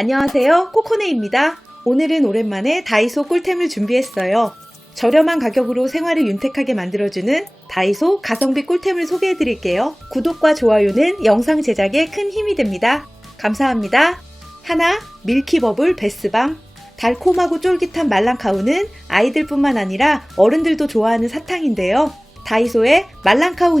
안녕하세요. 코코네입니다. 오늘은 오랜만에 다이소 꿀템을 준비했어요. 저렴한 가격으로 생활을 윤택하게 만들어주는 다이소 가성비 꿀템을 소개해드릴게요. 구독과 좋아요는 영상 제작에 큰 힘이 됩니다. 감사합니다. 하나, 밀키버블 베스밤. 달콤하고 쫄깃한 말랑카우는 아이들뿐만 아니라 어른들도 좋아하는 사탕인데요. 다이소에 말랑카우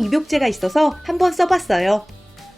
입욕제가 있어서 한번 써봤어요.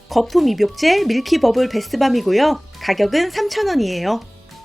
거품 입욕제 밀키버블 베스밤이고요. 가격은 3,000원이에요.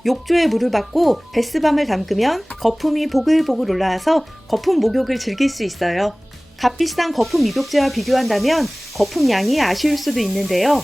욕조에 물을 받고 베스밤을 담그면 거품이 보글보글 올라와서 거품 목욕을 즐길 수 있어요. 값비싼 거품 입욕제와 비교한다면 거품 양이 아쉬울 수도 있는데요.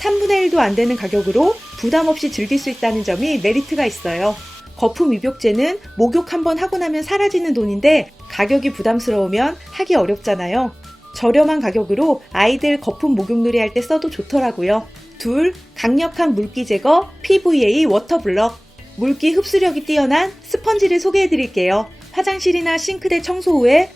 3분의 1도 안 되는 가격으로 부담 없이 즐길 수 있다는 점이 메리트가 있어요. 거품 입욕제는 목욕 한 번 하고 나면 사라지는 돈인데 가격이 부담스러우면 하기 어렵잖아요. 저렴한 가격으로 아이들 거품 목욕놀이 할 때 써도 좋더라고요. 둘, 강력한 물기 제거 PVA 워터블럭. 물기 흡수력이 뛰어난 스펀지를 소개해 드릴게요. 화장실이나 싱크대 청소 후에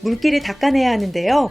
물기를 닦아내야 하는데요.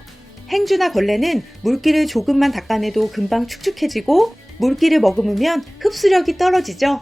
행주나 걸레는 물기를 조금만 닦아내도 금방 축축해지고 물기를 머금으면 흡수력이 떨어지죠.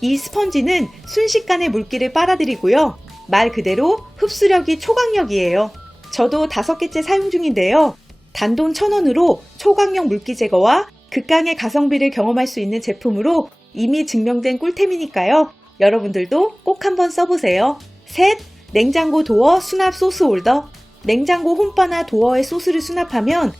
이 스펀지는 순식간에 물기를 빨아들이고요. 말 그대로 흡수력이 초강력이에요. 저도 다섯 개째 사용 중인데요. 단돈 1000원으로 초강력 물기 제거와 극강의 가성비를 경험할 수 있는 제품으로 이미 증명된 꿀템이니까요. 여러분들도 꼭 한번 써보세요. 셋, 냉장고 도어 수납 소스 홀더. 냉장고 홈바나 도어에 소스를 수납하면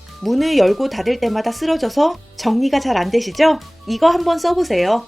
문을 열고 닫을 때마다 쓰러져서 정리가 잘 안 되시죠? 이거 한번 써보세요.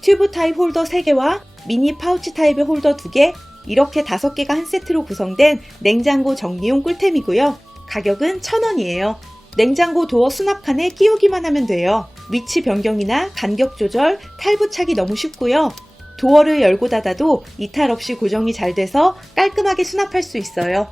튜브 타입 홀더 3개와 미니 파우치 타입의 홀더 2개, 이렇게 5개가 한 세트로 구성된 냉장고 정리용 꿀템이고요. 가격은 1000원이에요. 냉장고 도어 수납칸에 끼우기만 하면 돼요. 위치 변경이나 간격 조절, 탈부착이 너무 쉽고요. 도어를 열고 닫아도 이탈 없이 고정이 잘 돼서 깔끔하게 수납할 수 있어요.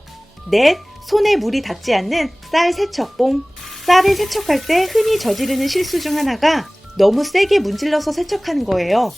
넷, 손에 물이 닿지 않는 쌀 세척봉. 쌀을 세척할 때 흔히 저지르는 실수 중 하나가 너무 세게 문질러서 세척하는 거예요.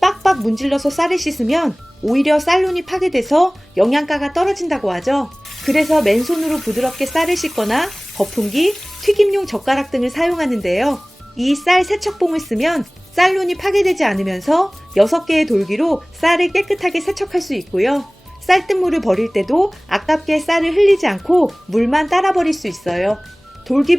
빡빡 문질러서 쌀을 씻으면 오히려 쌀눈이 파괴돼서 영양가가 떨어진다고 하죠. 그래서 맨손으로 부드럽게 쌀을 씻거나 거품기, 튀김용 젓가락 등을 사용하는데요. 이 쌀 세척봉을 쓰면 쌀눈이 파괴되지 않으면서 6개의 돌기로 쌀을 깨끗하게 세척할 수 있고요. 쌀뜨물을 버릴 때도 아깝게 쌀을 흘리지 않고 물만 따라 버릴 수 있어요. 돌기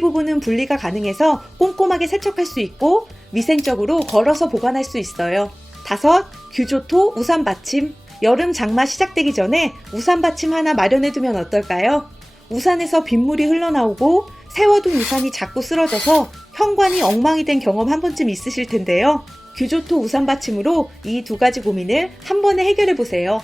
부분은 분리가 가능해서 꼼꼼하게 세척할 수 있고 위생적으로 걸어서 보관할 수 있어요. 다섯, 규조토 우산 받침. 여름 장마 시작되기 전에 우산 받침 하나 마련해 두면 어떨까요? 우산에서 빗물이 흘러나오고 세워둔 우산이 자꾸 쓰러져서 현관이 엉망이 된 경험 한 번쯤 있으실 텐데요. 규조토 우산 받침으로 이 두 가지 고민을 한 번에 해결해 보세요.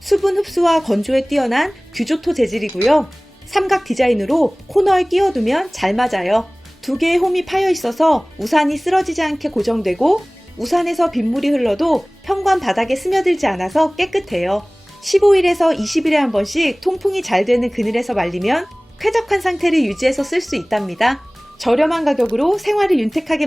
수분 흡수와 건조에 뛰어난 규조토 재질이고요. 삼각 디자인으로 코너에 끼워두면 잘 맞아요. 두 개의 홈이 파여 있어서 우산이 쓰러지지 않게 고정되고 우산에서 빗물이 흘러도 현관 바닥에 스며들지 않아서 깨끗해요. 15일에서 20일에 한 번씩 통풍이 잘 되는 그늘에서 말리면 쾌적한 상태를 유지해서 쓸 수 있답니다. 저렴한 가격으로 생활을 윤택하게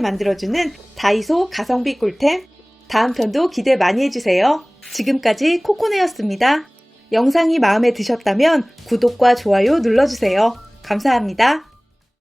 만들어주는 다이소 가성비 꿀템. 다음 편도 기대 많이 해주세요. 지금까지 코코네였습니다. 영상이 마음에 드셨다면 구독과 좋아요 눌러주세요. 감사합니다.